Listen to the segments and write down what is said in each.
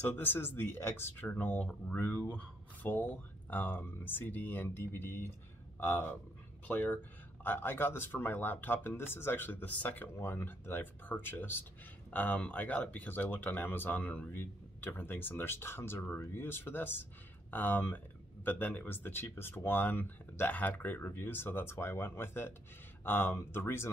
So this is the external ROO full um, CD and DVD uh, player. I, I, got this for my laptop and this is actually the second one that I've purchased. Um, I got it because I looked on Amazon and reviewed different things and there's tons of reviews for this. Um, but then it was the cheapest one that had great reviews, so that's why I went with it. Um, the reason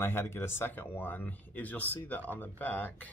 I had to get a second one is you'll see that on the back,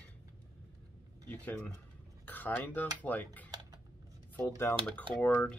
you can kind of like fold down the cord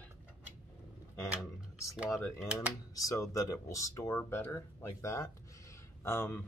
and slot it in so that it will store better like that. Um,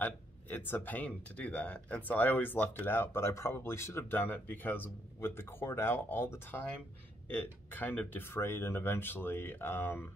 I, it's a pain to do that. And so I always left it out, but I probably should have done it because with the cord out all the time, it kind of defrayed and eventually um,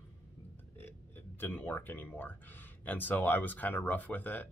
it, it didn't work anymore. And so I was kind of rough with it.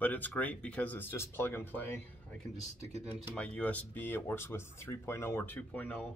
But it's great because it's just plug and play. I can just stick it into my USB. It works with 3.0 or 2.0.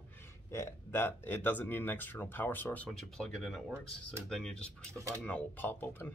Yeah, that it doesn't need an external power source. Once you plug it in, it works. So then you just push the button, it will pop open.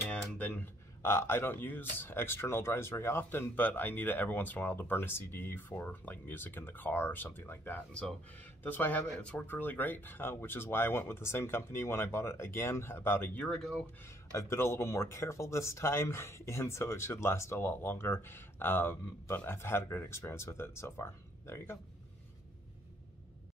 And then uh, I don't use external drives very often, but I need it every once in a while to burn a CD for like music in the car or something like that. And so that's why I have it. It's worked really great, uh, which is why I went with the same company when I bought it again about a year ago. I've been a little more careful this time, and so it should last a lot longer. Um, but I've had a great experience with it so far. There you go.